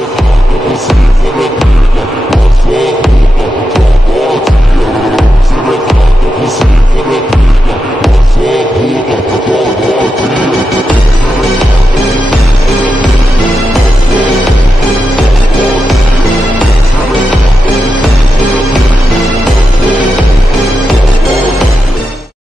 Puta